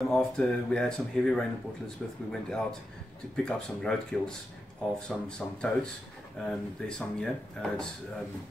After we had some heavy rain in Port Elizabeth, we went out to pick up some roadkills of some, some toads. Um, there's some here. Uh, it's um,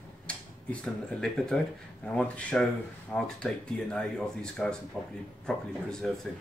eastern leopard toad. And I want to show how to take DNA of these guys and properly, properly preserve them.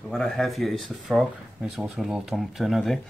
So what I have here is the frog. There's also a little Tom Turner there.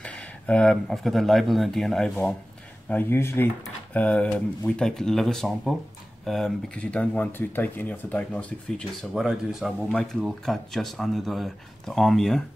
Um, I've got a label and a DNA vial. Now usually um, we take liver sample um, because you don't want to take any of the diagnostic features. So what I do is I will make a little cut just under the, the arm here.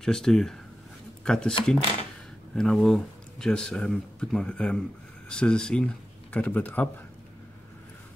Just to cut the skin. And I will just um, put my um, scissors in, cut a bit up.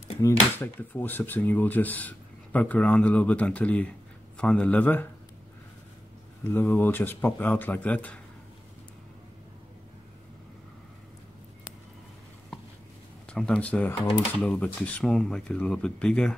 And you just take the forceps and you will just poke around a little bit until you find the liver. The liver will just pop out like that. Sometimes the hole is a little bit too small, make it a little bit bigger.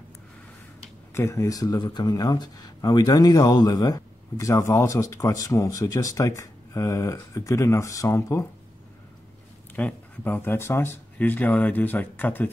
Okay, there's the liver coming out. Now we don't need a whole liver because our vials are quite small, so just take uh, a good enough sample. Okay, about that size. Usually what I do is I cut it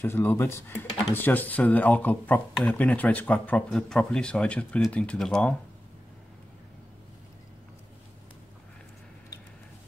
just a little bit. It's just so the alcohol prop, uh, penetrates quite prop, uh, properly, so I just put it into the vial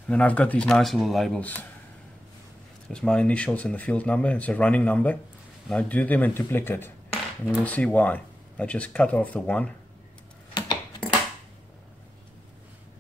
And then I've got these nice little labels. It's my initials and the field number. It's a running number. And I do them in duplicate. And you will see why. I just cut off the one.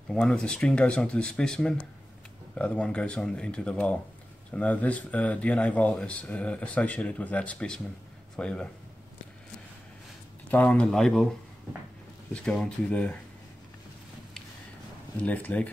The one with the string goes onto the specimen. The other one goes on into the vial. So now this uh, DNA vial is uh, associated with that specimen forever. To tie on the label, just go onto the left leg.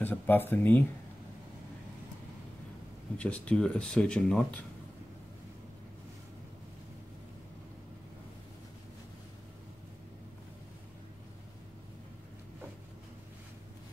Just above the knee. And just do a surgeon knot.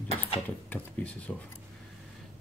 Just cut, it, cut the pieces off.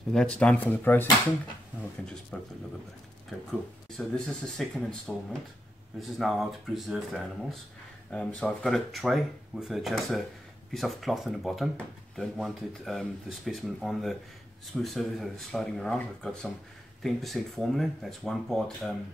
So that's done for the processing. Now we can just poke a little bit. Okay cool. So this is the second installment. This is now how to preserve the animals. Um, so I've got a tray with a, just a piece of cloth in the bottom don't want it um, the specimen on the smooth surface that is sliding around. We've got some 10% formalin. That's one part um,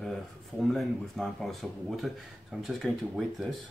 uh, formalin with nine parts of water. So I'm just going to wet this.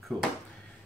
Cool.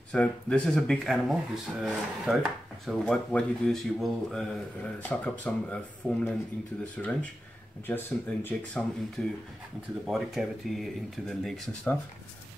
So this is a big animal, this uh, toad. So what, what you do is you will uh, uh suck up some uh, formalin into the syringe just inject some into into the body cavity, into the legs and stuff.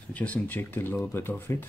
So just inject a little bit of it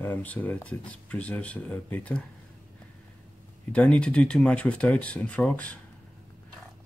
um, so that it preserves uh, better. You don't need to do too much with toads and frogs.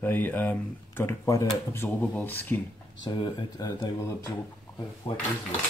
They um, got a, quite a absorbable skin, so it, uh, they will absorb uh, quite easily.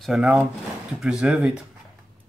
So now to preserve it,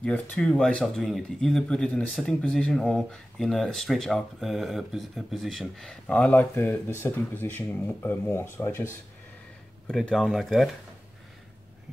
you have two ways of doing it. You either put it in a sitting position or in a stretch out uh, uh, uh, position. Now I like the, the sitting position uh, more, so I just put it down like that.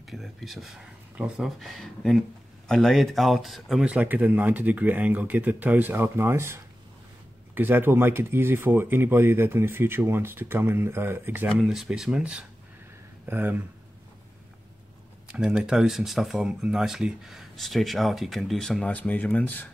Get that piece of cloth off. Then I lay it out almost like at a 90 degree angle. Get the toes out nice because that will make it easy for anybody that in the future wants to come and uh, examine the specimens. Um, and then the toes and stuff are nicely stretched out you can do some nice measurements.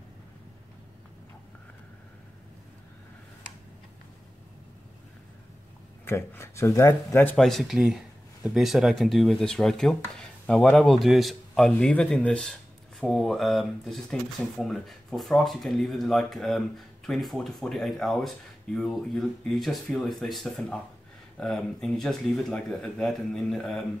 Okay so that that's basically the best that I can do with this roadkill. Now what I will do is I'll leave it in this for um, this is 10% formalin. For frogs you can leave it like um, 24 to 48 hours. You'll you you just feel if they stiffen up. Um, and you just leave it like that and then um,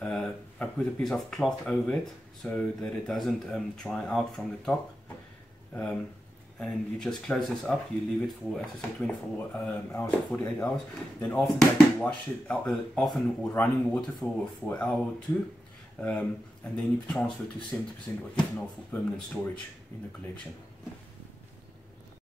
uh, I put a piece of cloth over it so that it doesn't um, dry out from the top. Um, and you just close this up you leave it for as I said 24 um, hours or 48 hours. Then after that you wash it uh, often with running water for, for an hour or two. Um, and then you transfer to 70% or ethanol for permanent storage in the collection